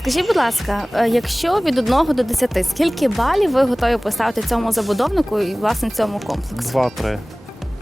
Скажіть, будь ласка, е, якщо від 1 до 10, скільки балів ви готові поставити цьому забудовнику і власне цьому комплексу? Два-три.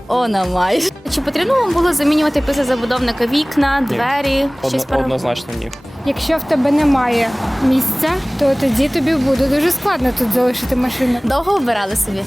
О, на. Чи потрібно вам було замінювати після забудовника вікна, двері, щось Одно, пере- однозначно ні. Якщо в тебе немає місця, то тоді тобі буде дуже складно тут залишити машину. Довго обирали собі?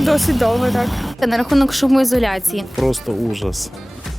досить довго, так. Та на рахунок шумоізоляції. Просто ужас.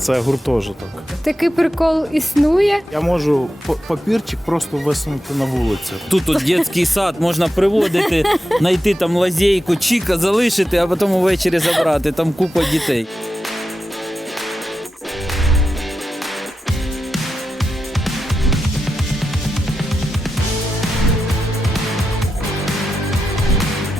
Це гуртожиток. Такий прикол існує. Я можу папірчик просто висунути на вулицю. Тут от дитячий сад можна приводити, знайти там лазейку, чіка залишити, а потім увечері забрати. Там купа дітей.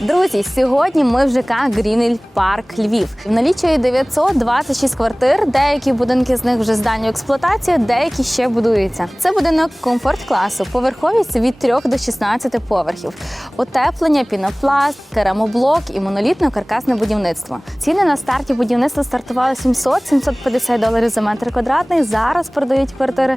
Друзі, сьогодні ми в ЖК Грінель Парк Львів. Налічує 926 квартир. Деякі будинки з них вже здані в експлуатацію, деякі ще будуються. Це будинок комфорт класу, поверховість від 3 до 16 поверхів, утеплення, пінопласт, керамоблок і монолітно-каркасне будівництво. Ціни на старті будівництва стартували 700-750 доларів за метр квадратний. Зараз продають квартири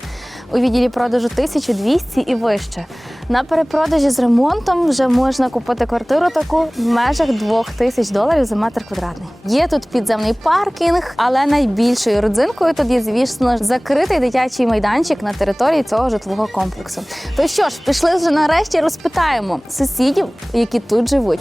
у відділі продажу 1200 і вище. На перепродажі з ремонтом вже можна купити квартиру таку в межах 2000 доларів за метр квадратний. Є тут підземний паркінг, але найбільшою родзинкою тут є, звісно, закритий дитячий майданчик на території цього житлового комплексу. То що ж, пішли вже нарешті розпитаємо сусідів, які тут живуть.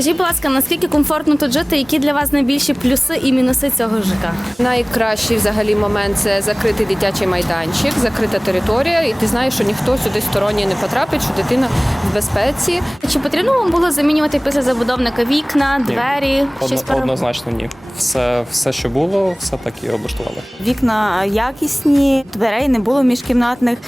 Скажіть, будь ласка, наскільки комфортно тут жити? Які для вас найбільші плюси і мінуси цього ЖК? Найкращий взагалі момент це закритий дитячий майданчик, закрита територія, і ти знаєш, що ніхто сюди сторонній не потрапить, що дитина в безпеці. Чи потрібно вам було замінювати після забудовника вікна, двері, щось Одно, пере- однозначно ні. Все, все, що було, все так і облаштували. Вікна якісні, дверей не було міжкімнатних,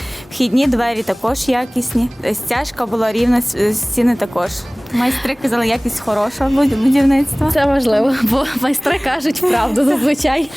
вхідні двері також якісні. Стяжка була рівна, стіни також. Майстри казали, якість хороша будівництва. Це важливо, бо майстри кажуть правду зазвичай.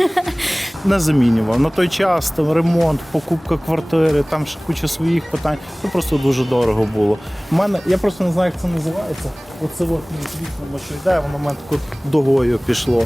Не замінював. На той час там ремонт, покупка квартири, там ще куча своїх питань. Це просто дуже дорого було. У мене, я просто не знаю, як це називається. Оце от вікнами, що йде, воно в мене так от дугою пішло.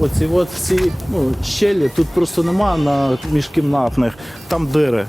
Оці от всі ну, щелі, тут просто нема на міжкімнатних, там дири.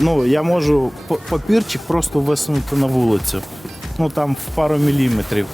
Ну, я можу папірчик просто висунути на вулицю. Ну там в пару міліметрів.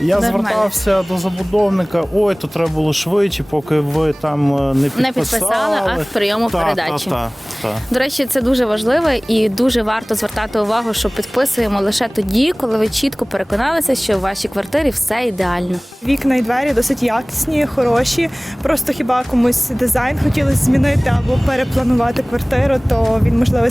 Я Нормально. звертався до забудовника, ой, то треба було швидше, поки ви там е, не підписали. Не підписали акт прийому Та, передачі. Та, та, та. До речі, це дуже важливо і дуже варто звертати увагу, що підписуємо лише тоді, коли ви чітко переконалися, що в вашій квартирі все ідеально. Вікна і двері досить якісні, хороші. Просто хіба комусь дизайн хотілося змінити або перепланувати квартиру, то він можливо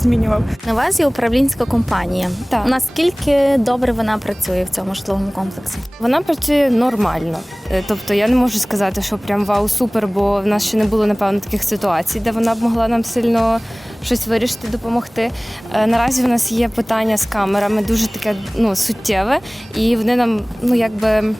змінював. На вас є управлінська компанія. Так. Наскільки добре вона працює в цьому житловому комплексі? Вона працює нормально. Е, Тобто я не можу сказати, що прям вау, супер, бо в нас ще не було напевно таких ситуацій, де вона б могла нам сильно щось вирішити, допомогти. Е, Наразі в нас є питання з камерами, дуже таке ну, суттєве, і вони нам, ну якби.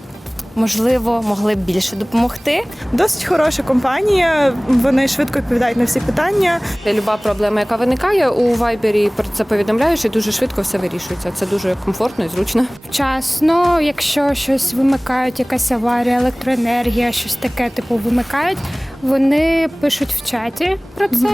Можливо, могли б більше допомогти. Досить хороша компанія. Вони швидко відповідають на всі питання. Люба проблема, яка виникає у вайбері, про це повідомляєш і дуже швидко все вирішується. Це дуже комфортно і зручно. Вчасно, якщо щось вимикають, якась аварія, електроенергія, щось таке, типу, вимикають, вони пишуть в чаті про це.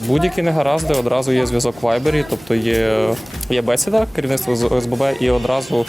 Будь-які негаразди одразу є зв'язок в Viber, тобто є, є бесіда, керівництво з ОСББ, і одразу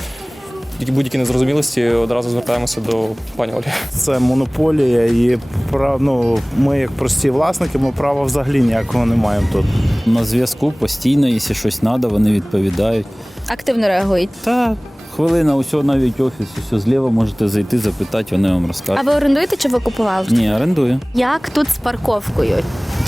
будь-які незрозумілості одразу звертаємося до пані Олі. Це монополія, і прав, ну, ми, як прості власники, ми права взагалі ніякого не маємо тут. На зв'язку постійно, якщо щось треба, вони відповідають. Активно реагують. Та хвилина, усього навіть офіс, усе зліва можете зайти, запитати, вони вам розкажуть. А ви орендуєте чи ви купували? Ні, орендую. Як тут з парковкою?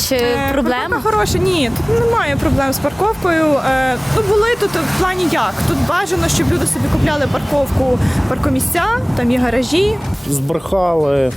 Чи Е, проблема? Хороша. Ні, тут немає проблем з парковкою. Е, Ну були тут в плані як. Тут бажано, щоб люди собі купляли парковку, паркомісця, там є гаражі. Збрехали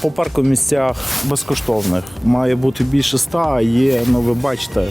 по паркомісцях безкоштовних. Має бути більше ста, а є, ну ви бачите,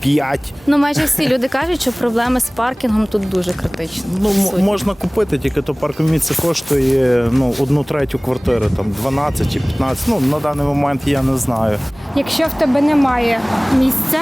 п'ять. Ну майже всі люди кажуть, що проблеми з паркінгом тут дуже критичні. Ну, м- Суть. можна купити, тільки то паркомісце коштує ну, одну третю квартири, там 12 чи 15. Ну, на даний момент я не знаю. Якщо в тебе немає місця,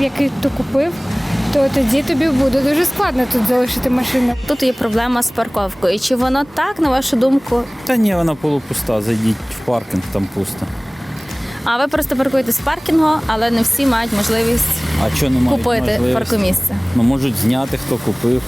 яке ти купив, то тоді тобі буде дуже складно тут залишити машину. Тут є проблема з парковкою. Чи воно так, на вашу думку? Та ні, вона полупуста. Зайдіть в паркінг, там пусто. А ви просто паркуєтесь з паркінгу, але не всі мають можливість А що немає? купити можливості? паркомісце. Ну можуть зняти, хто купив.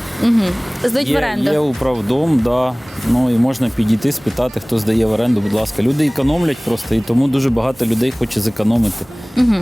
Здуть в Є, оренду. є управдом, да. Ну і можна підійти, спитати, хто здає в оренду, будь ласка. Люди економлять просто, і тому дуже багато людей хоче зекономити. Угу.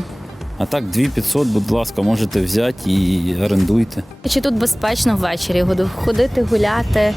А так, 2500, будь ласка, можете взяти і орендуйте. Чи тут безпечно ввечері году- ходити, гуляти?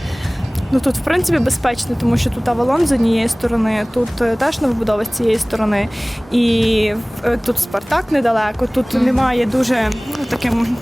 Ну тут в принципі безпечно, тому що тут Авалон з однієї сторони, тут е, теж новобудова з цієї сторони, і е, тут Спартак недалеко. Тут немає дуже ну, таким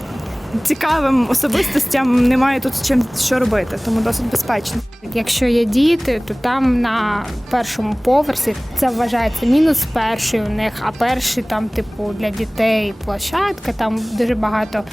цікавим особистостям, немає тут з чим що робити, тому досить безпечно. Якщо є діти, то там на першому поверсі це вважається мінус перший у них, а перший там, типу, для дітей площадка, там дуже багато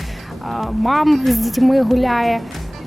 мам з дітьми гуляє.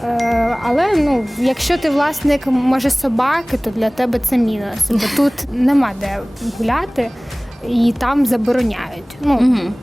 Е, Але ну, якщо ти власник може собаки, то для тебе це мінус. Бо тут нема де гуляти і там забороняють. Ну,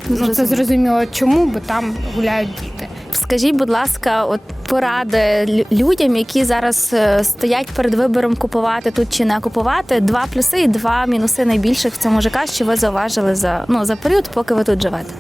ну це зрозуміло. зрозуміло чому, бо там гуляють діти. Скажіть, будь ласка, от поради людям, які зараз е, стоять перед вибором купувати тут чи не купувати. Два плюси і два мінуси найбільших в цьому ЖК, що ви зауважили за ну за період, поки ви тут живете.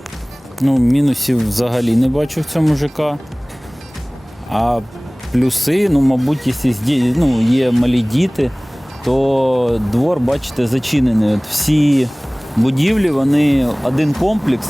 Ну, мінусів взагалі не бачу в цьому ЖК. А плюси, ну, мабуть, якщо ну, є малі діти, то двор, бачите, зачинений. От всі будівлі, вони один комплекс,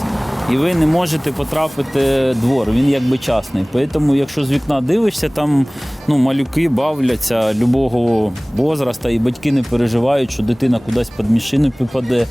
і ви не можете потрапити двор. Він якби частний. Тому, якщо з вікна дивишся, там ну, малюки бавляться любого возраста, і батьки не переживають, що дитина кудись під машину попаде,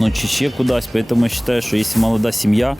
ну чи ще кудись. Тому я вважаю, що якщо молода сім'я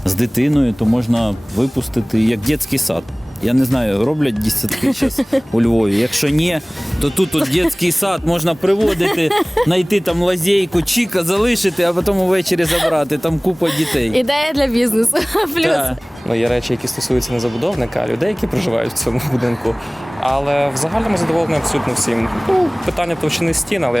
з дитиною, то можна випустити як дитячий сад. Я не знаю, роблять десятки зараз у Львові. Якщо ні, то тут от дитячий сад можна приводити, знайти там лазейку, чіка, залишити, а потім увечері забрати. Там купа дітей. Ідея для бізнесу. Плюс. Так. Ну, є речі, які стосуються не забудовника, а людей, які проживають в цьому будинку. Але в загальному задоволений абсолютно всім. Ну, питання товщини стін, але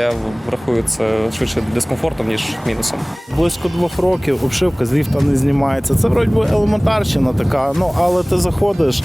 я врахую це швидше дискомфортом, ніж мінусом. Близько двох років обшивка з ліфта не знімається. Це вроді би елементарщина така, ну але ти заходиш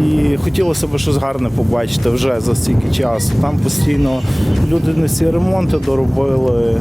і хотілося б щось гарне побачити вже за стільки часу. Там постійно люди не всі ремонти доробили.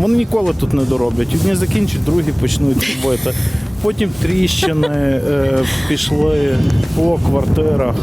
Вони ніколи тут не дороблять. Одні закінчать, другі почнуть робити. Потім тріщини е, пішли по квартирах.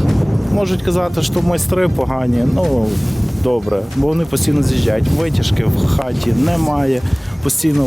Можуть казати, що майстри погані. Ну добре, бо вони постійно з'їжджають. Витяжки в хаті немає. Постійно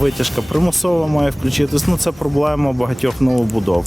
витяжка примусово має включитись. Ну це проблема багатьох новобудов.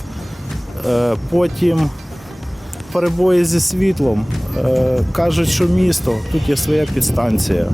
Е, потім перебої зі світлом. Е, кажуть, що місто тут є своя підстанція.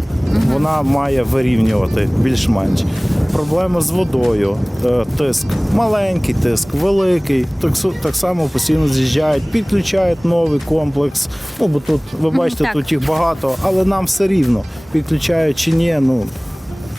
Вона має вирівнювати більш-менш. Проблема з водою, е, тиск. Маленький тиск, великий. Так, так само постійно з'їжджають, підключають новий комплекс. Ну, бо тут, ви бачите, так. тут їх багато, але нам все рівно. Підключають чи ні, ну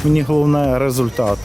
мені головне результат.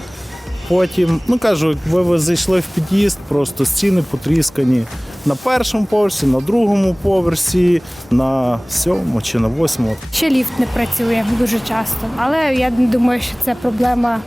Потім, ну кажу, ви зайшли в під'їзд, просто стіни потріскані на першому поверсі, на другому поверсі, на сьомому чи на восьмому. Ще ліфт не працює дуже часто, але я не думаю, що це проблема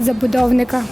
забудовника.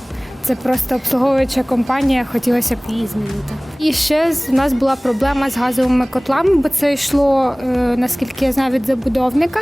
Це просто обслуговуюча компанія, хотілося б її змінити. І ще у нас була проблема з газовими котлами, бо це йшло, е, наскільки я знаю, від забудовника,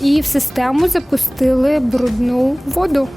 і в систему запустили брудну воду.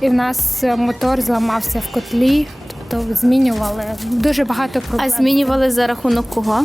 І в нас е, мотор зламався в котлі, тобто змінювали дуже багато проблем. А змінювали за рахунок кого?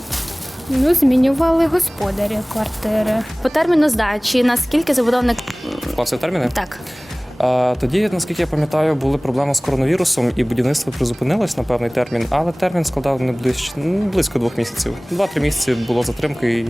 Ну, змінювали господарі квартири. По терміну здачі, наскільки забудовник Вклався в терміни? так. А, тоді, наскільки я пам'ятаю, були проблеми з коронавірусом, і будівництво призупинилось на певний термін, але термін складав не ближче, ну, близько двох місяців. Два-три місяці було затримки, і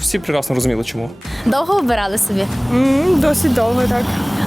всі прекрасно розуміли, чому. Довго вибирали собі? М, Досить довго так.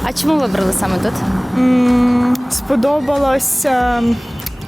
А чому вибрали саме тут? Сподобалося,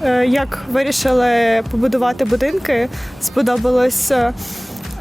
е, як вирішили побудувати будинки. Сподобалось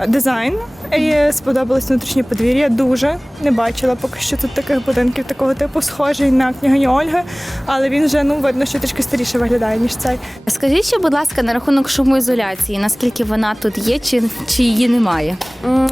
дизайн, і сподобалось внутрішнє подвір'я. Дуже не бачила поки що тут таких будинків такого типу, схожий на княгиню Ольги, але він вже ну видно, що трішки старіше виглядає ніж цей. Скажіть ще, будь ласка, на рахунок шумоізоляції, наскільки вона тут є, чи, чи її немає?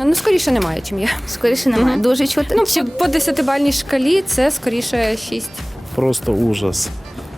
Ну, скоріше немає, чим є. Скоріше немає. Дуже чути. Ну, по десятибальній шкалі це скоріше 6. Просто ужас.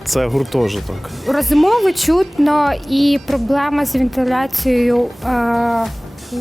Це гуртожиток. Розмови чутно і проблема з вентиляцією е, у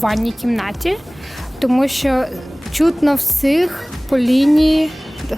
ванній кімнаті, тому що чутно всіх по лінії,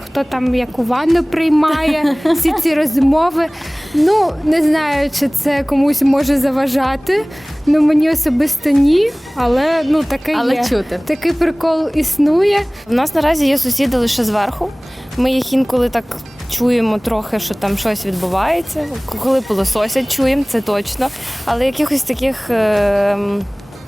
хто там яку ванну приймає, всі ці розмови. Ну, не знаю, чи це комусь може заважати. Ну, мені особисто ні, але ну таке Але є. чути. Такий прикол існує. В нас наразі є сусіди лише зверху. Ми їх інколи так чуємо трохи, що там щось відбувається. Коли пилососять, чуємо, це точно. Але якихось таких. Е-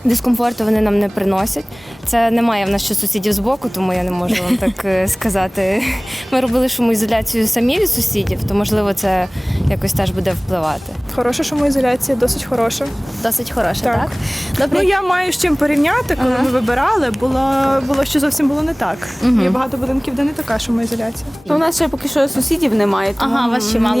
Дискомфорту вони нам не приносять. Це немає в нас ще сусідів збоку, тому я не можу вам так е, сказати. Ми робили шумоізоляцію самі від сусідів, то можливо це якось теж буде впливати. Хороша шумоізоляція, досить хороша. Досить хороше, так? Так. Добре. Ну я маю з чим порівняти, коли ми вибирали, було, було що зовсім було не так. Є багато будинків, де не така шумоізоляція. Ну, у нас ще поки що сусідів немає, тому Ага, вас ще мало.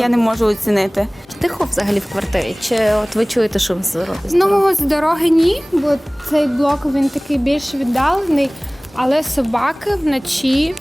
я не можу оцінити. Тихо взагалі в квартирі? Чи от ви чуєте шум з дороги? Ну, з дороги ні, бо цей блок він такий більш віддалений, але собаки вночі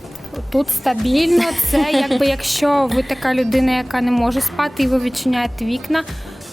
тут стабільно. Це якби якщо ви така людина, яка не може спати, і ви відчиняєте вікна,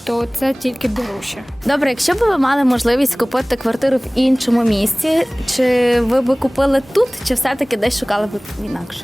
то це тільки беруще. Добре, якщо б ви мали можливість купити квартиру в іншому місці, чи ви б купили тут, чи все-таки десь шукали б інакше?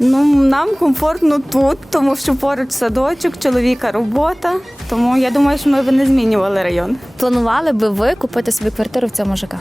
Ну, нам комфортно тут, тому що поруч садочок, чоловіка робота. Тому я думаю, що ми б не змінювали район. Планували би ви купити собі квартиру в цьому ЖК?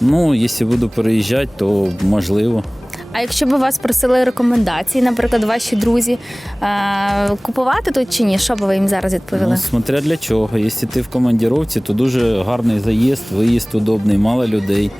Ну, якщо буду переїжджати, то можливо. А якщо б вас просили рекомендації, наприклад, ваші друзі, е- купувати тут чи ні, що б ви їм зараз відповіли? Ну, смотря для чого. Якщо ти в командіровці, то дуже гарний заїзд, виїзд удобний, мало людей.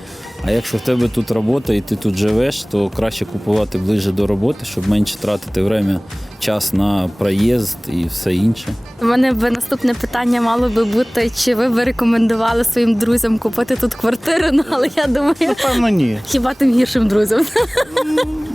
А якщо в тебе тут робота і ти тут живеш, то краще купувати ближче до роботи, щоб менше тратити время, час на проїзд і все інше. У мене б наступне питання мало би бути, чи ви б рекомендували своїм друзям купити тут квартиру? Ну але я думаю, Напевно, ні. хіба тим гіршим друзям.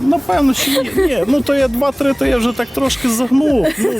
Напевно, що ні. ні. Ну то я 2-3, то я вже так трошки загнув. Ну,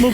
ну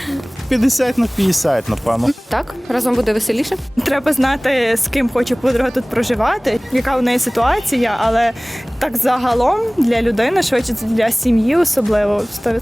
50 на 50, напевно. Так, разом буде веселіше. Треба знати, з ким хоче подруга тут проживати, яка у неї ситуація, але так загалом для людини, швидше для сім'ї особливо 100%.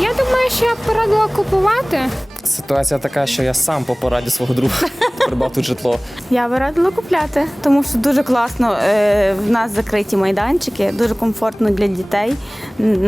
Я думаю, що я б порадила купувати. Ситуація така, що я сам по пораді свого друга придбав тут житло. Я би радила купляти, тому що дуже класно. е, В нас закриті майданчики, дуже комфортно для дітей.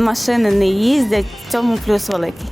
Машини не їздять. В цьому плюс великий.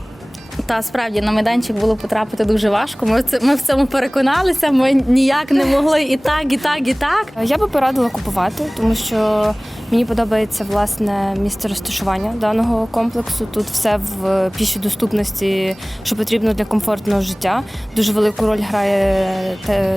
Та справді на майданчик було потрапити дуже важко. Ми це ми в цьому переконалися. Ми ніяк не могли і так, і так, і так. Я би порадила купувати, тому що мені подобається власне місце розташування даного комплексу. Тут все в пішій доступності, що потрібно для комфортного життя. Дуже велику роль грає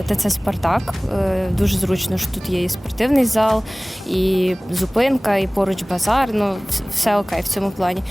ТЦ Спартак. Е, Дуже зручно, що тут є і спортивний зал, і зупинка, і поруч базар. Ну все окей в цьому плані.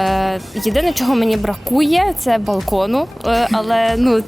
Е, Єдине, чого мені бракує, це балкону. Е, Але ну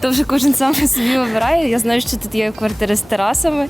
то вже кожен сам собі обирає. Я знаю, що тут є квартири з терасами.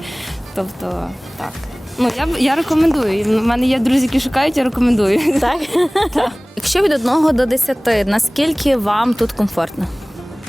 Тобто, так. Ну я я рекомендую. У мене є друзі, які шукають, я рекомендую. Так? Якщо від 1 до 10, наскільки вам тут комфортно?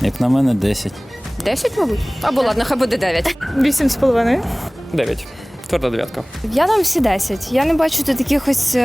Як на мене, 10. 10, мабуть. Або ладно, хай буде 9. Вісім з половиною. Дев'ять. Тверда дев'ятка. Я дам всі 10. Я не бачу тут якихось.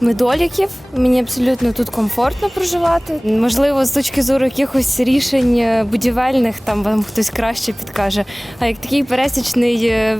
Недоліків, мені абсолютно тут комфортно проживати. Можливо, з точки зору якихось рішень е, будівельних там вам хтось краще підкаже. А як такий пересічний е,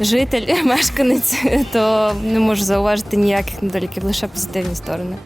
житель, мешканець, то не можу зауважити ніяких недоліків, лише позитивні сторони.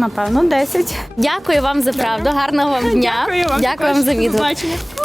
Напевно, 10. Дякую вам за правду. Гарного вам дня. Дякую вам. Дякую вам за відгук.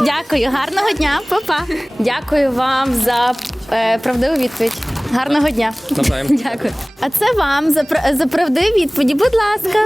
Дякую, гарного дня, Па-па. Дякую вам за е, правдиву відповідь. Гарного дня. Навзаєм. Дякую. А це вам за, пр- за правдиві відповіді. Будь ласка.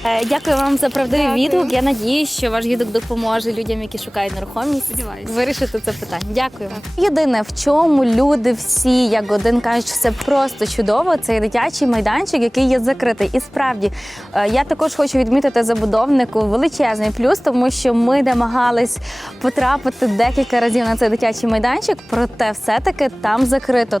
Е, Дякую вам за правдивий Дякую. відгук. Я надіюсь, що ваш відгук допоможе людям, які шукають нерухомість, вирішити це питання. Дякую вам. Єдине, в чому люди всі, як один кажуть, що це просто чудово. Це дитячий майданчик, який є закритий. І справді, е, я також хочу відмітити забудовнику величезний плюс, тому що ми намагались потрапити декілька разів на цей дитячий майданчик, проте все-таки там закрито.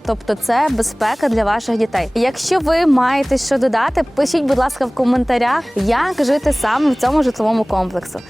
Тобто, це безпека для ваших дітей. Якщо ви маєте що додати, пишіть, будь ласка, в коментарях, як жити саме в цьому житловому комплексу.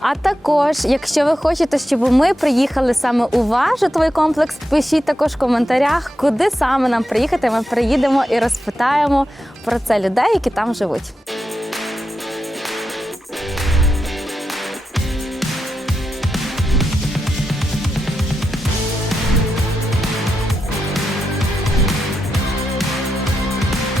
А також, якщо ви хочете, щоб ми приїхали саме у ваш житловий комплекс, пишіть також в коментарях, куди саме нам приїхати. Ми приїдемо і розпитаємо про це людей, які там живуть.